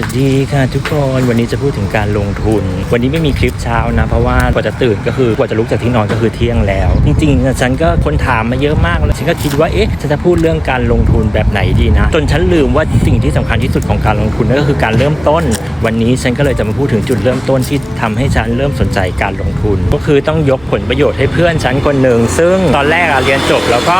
สวัสดีค่ะทุกคนวันนี้จะพูดถึงการลงทุน วันนี้ไม่มีคลิปเช้านะ เพราะว่ากว่าจะตื่นก็คือกว่าจะลุกจากที่นอนก็คือเที่ยงแล้ว จริงๆ ฉันก็คนถามมาเยอะมากแล้วฉันก็คิดว่าเอ๊ะฉันจะพูดเรื่องการลงทุนแบบไหนดีนะ จนฉันลืมว่าสิ่งที่สำคัญที่สุดของการลงทุนนั่นก็คือการเริ่มต้น วันนี้ฉันก็เลยจะมาพูดถึงจุดเริ่มต้นที่ทำให้ฉันเริ่มสนใจการลงทุน ก็คือต้องยกผลประโยชน์ให้เพื่อนฉันคนหนึ่งซึ่งตอนแรกอะเรียนจบ แล้วก็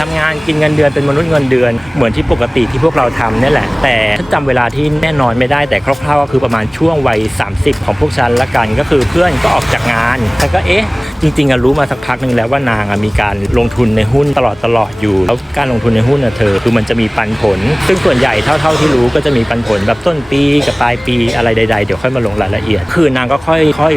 ทำงานกินเงินเดือนเป็นมนุษย์เงินเดือน เหมือนที่ปกติที่พวกเราทำนี่แหละ แต่ฉันจำเวลาที่แน่นอนไม่ได้แต่คร่าวๆก็คือประมาณช่วงวัย 30 ของพวกฉันละกันก็คือเพื่อนก็ออกจากงานฉันก็เอ๊ะ จริงๆอะรู้มาสักพักหนึ่งแล้วว่านางอะมีการลงทุนในหุ้นตลอดตลอดอยู่ แล้วการลงทุนในหุ้นอะเธอคือมันจะมีปันผล ซึ่งส่วนใหญ่เท่าๆที่รู้ก็จะมีปันผลแบบต้นปีกับปลายปีอะไรใดๆ เดี๋ยวค่อยมาลงรายละเอียด คือนางก็ค่อย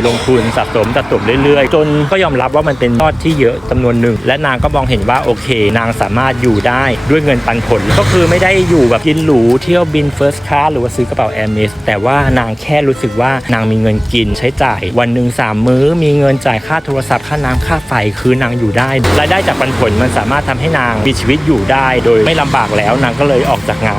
ๆลงทุนสะสมสะสมเรื่อยๆ จนก็ยอมรับว่ามันเป็นยอดที่เยอะจำนวนหนึ่ง และนางก็มองเห็นว่าโอเค นางสามารถอยู่ได้ด้วยเงินปันผล ก็คือไม่ได้อยู่แบบกินหรูเที่ยวบินเฟิร์สคลาสหรือว่าซื้อกระเป๋าแอร์มสแต่ว่านางแค่รู้สึกว่านางมีเงินกินใช้จ่าย วันหนึ่งสามมื้อ มีเงินจ่ายค่าโทรศัพท์ค่าน้ำค่าไฟคือนางอยู่ได้รายได้จากปันผลมันสามารถทำให้นางมีชีวิตอยู่ได้ โดยไม่ลำบากแล้วนางก็เลยออก จากงา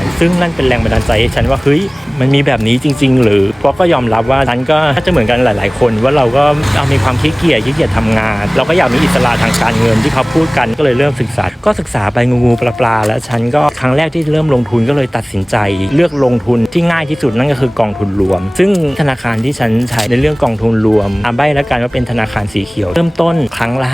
น ซึ่งนั่นเป็นแรงบันดาลใจให้ฉันว่าเฮ้ยมันมีแบบนี้จริง ๆ หรือเพราะก็ยอมรับว่าฉันก็น่าจะเหมือนกันหลาย ๆ คน ว่าเราก็เอามีความขี้เกียจขี้เกียจทำงาน เราก็อยากมีอิสระทางการเงินที่เขาพูดกันก็เลยเริ่มศึกษา ก็ศึกษาไปงูงูปลาปลาๆแล้วฉันก็ครั้งแรกที่เริ่มลงทุนก็เลยตัดสินใจ เลือกลงทุนที่ง่ายที่สุดนั่นก็คือกองทุนรวม ซึ่งธนาคารที่ฉันใช้ในเรื่องกองทุนรวมอาใบแล้วกันว่าเป็นธนาคารสีเขียว เริ่มต้นครั้งละ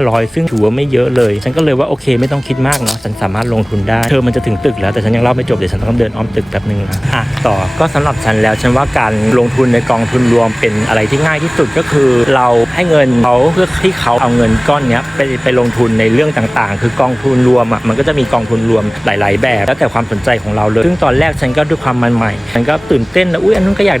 500 ซึ่งถือว่าไม่เยอะเลย ฉันก็เลยว่าโอเค ไม่ต้องคิดมากเนาะฉันสามารถลงทุนได้เธอมันจะถึงตึกแล้วแต่ฉันยังเล่าไม่จบเดี๋ยวฉันต้องเดินอ้อมตึกแป๊บนึงนะอะต่อก็สำหรับฉันแล้วฉันว่าการลงทุนในกองทุนรวมเป็นอะไรที่ง่ายที่สุดก็คือ เราให้เงินเขาเพื่อที่เขาเอาเงินก้อนเนี้ยไปไปลงทุนในเรื่องต่างๆ คือกองทุนรวมอะมันก็จะมีกองทุนรวมหลาย ๆ แบบ แล้วแต่ความสนใจของเราเลย ซึ่งตอนแรกฉันก็ด้วยความมันใหม่ฉันก็ตื่นเต้นนะอุ้ยอันนู้นก็อยาก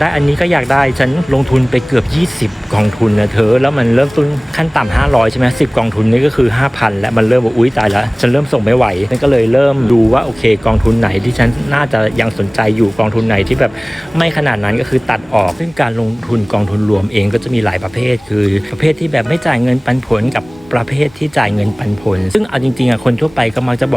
ได้อันนี้ก็อยากได้ฉันลงทุนไปเกือบ 20 กองทุนนะเธอแล้วมันเริ่มต้นขั้นต่ำ500ใช่ไหมสิบกองทุนนี่ก็คือ 5,000 แล้วมันเริ่มว่าอุ้ยตายแล้วฉันเริ่มส่งไม่ไหวฉันก็เลยเริ่มดูว่าโอเค กองทุนไหนที่ฉันน่าจะยังสนใจอยู่กองทุนไหนที่แบบไม่ขนาดนั้นก็คือตัดออก ซึ่งการลงทุนกองทุนรวมเองก็จะมีหลายประเภท คือประเภทที่แบบไม่จ่ายเงินปันผลกับ ประเภทที่จ่ายเงินปันผล ซึ่งเอาจริงๆอะคนทั่วไปก็มักจะบ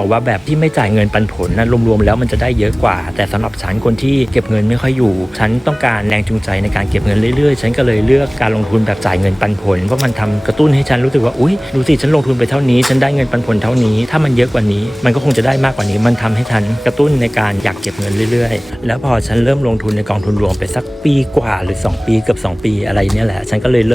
อกว่าแบบที่ไม่จ่ายเงินปันผลนะรวมๆแล้วมันจะได้เยอะกว่า แต่สำหรับฉันคนที่เก็บเงินไม่ค่อยอยู่ ฉันต้องการแรงจูงใจในการเก็บเงินเรื่อยๆ ฉันก็เลยเลือกการลงทุนแบบจ่ายเงินปันผลเพราะมันทำกระตุ้นให้ฉันรู้สึกว่าอุ้ยดูสิฉันลงทุนไปเท่านี้ ฉันได้เงินปันผลเท่านี้ ถ้ามันเยอะกว่านี้ มันก็คงจะได้มากกว่านี้ มันทำให้ฉันกระตุ้นในการอยากเก็บเงินเรื่อยๆ แล้วพอฉันเริ่มลงทุนในกองทุนรวมไปสักปีกว่าหรือ 2 ปีเกือบ2 ปีอะไรเนี่ยแหละ ฉันก็เลยเ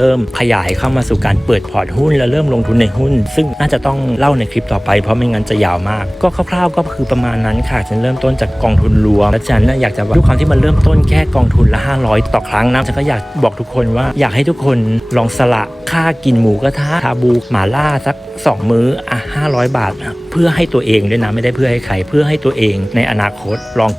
ริ่มขยายเข้ามาสู่การเปิดพอร์ตหุ้นแล้วเริ่มลงทุนในหุ้น ซึ่งน่าจะต้องเล่าในคลิปต่อไปเพราะไม่งั้นจะยาวมาก ก็คร่าวๆก็คือประมาณนั้นค่ะฉันเริ่มต้นจากกองทุนรวมและฉันน่ะอยากจะว่าด้วยความที่มันเริ่มต้นแค่กองทุนละ 500 ต่อครั้งนะฉันก็อยากบอกทุกคนว่าอยากให้ทุกคนลองสละค่ากินหมูกระทะชาบูหมาล่าสัก 2 มื้ออะ500 บาทนะเพื่อให้ตัวเองด้วยนะไม่ได้เพื่อให้ใครเพื่อให้ตัวเองในอนาคตลอง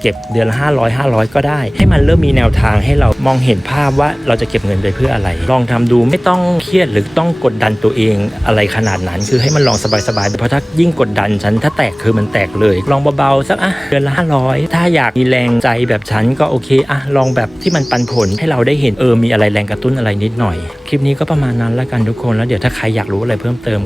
เก็บเดือนละ500 500 ก็ได้ ให้มันเริ่มมีแนวทางให้เรามองเห็นภาพว่าเราจะเก็บเงินไปเพื่ออะไร ลองทำดูไม่ต้องเครียดหรือต้องกดดันตัวเองอะไรขนาดนั้น คือให้มันลองสบายๆเพราะถ้ายิ่งกดดันฉันถ้าแตกคือมันแตกเลย ลองเบาๆสักอะเดือนละ500 ถ้าอยากมีแรงใจแบบฉันก็โอเคอะลองแบบที่มันปันผลให้เราได้เห็นเออมีอะไรแรงกระตุ้นอะไรนิดหน่อย คลิปนี้ก็ประมาณนั้นล้วกันทุกคน แล้วเดี๋ยวถ้าใครอยากรู้อะไรเพิ่มเติม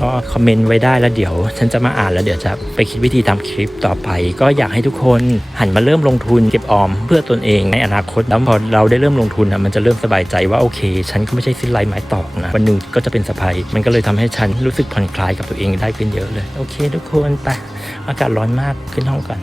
ก็คอมเมนต์ไว้ได้แล้วเดี๋ยว ฉันจะมาอ่านแล้วเดี๋ยวจะไปคิดวิธีทำคลิปต่อไป ก็อยากให้ทุกคนหันมาเริ่มลงทุนเก็บออม เพื่อตนเองในอนาคตแล้วพอเราได้เริ่มลงทุนอะมันจะเริ่มสบายใจว่าโอเค ฉันก็ไม่ใช่สิ้นไร้ไม้ตอกนะวันหนึ่งก็จะเป็นสะพายมันก็เลยทำให้ฉันรู้สึกผ่อนคลายกับตัวเองได้ขึ้นเยอะเลย โอเค ทุกคนไปอากาศร้อนมากขึ้นห้องก่อน